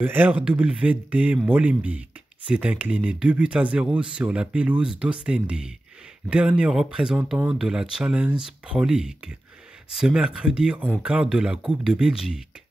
Le RWD Molenbeek s'est incliné 2 buts à 0 sur la pelouse d'Ostende, dernier représentant de la Challenge Pro League, ce mercredi en quart de la Coupe de Belgique.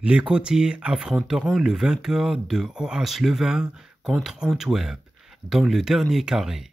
Les côtiers affronteront le vainqueur de OH Leuven contre Antwerp dans le dernier carré.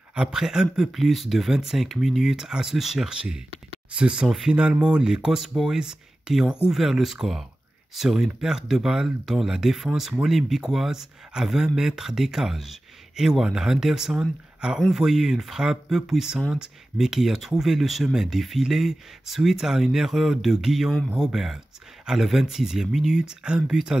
Après un peu plus de 25 minutes à se chercher, ce sont finalement les Coast Boys qui ont ouvert le score sur une perte de balle dans la défense molenbeekoise à 20 mètres des cages. Ewan Henderson a envoyé une frappe peu puissante mais qui a trouvé le chemin défilé suite à une erreur de Guillaume Hobert à la 26e minute, un but à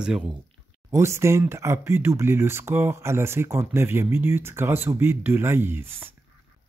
zéro. Ostend a pu doubler le score à la 59e minute grâce au but de Laïs.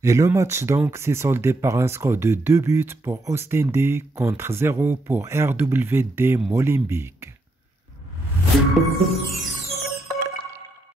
Et le match donc s'est soldé par un score de 2 buts pour Ostende contre 0 pour RWD Molenbeek.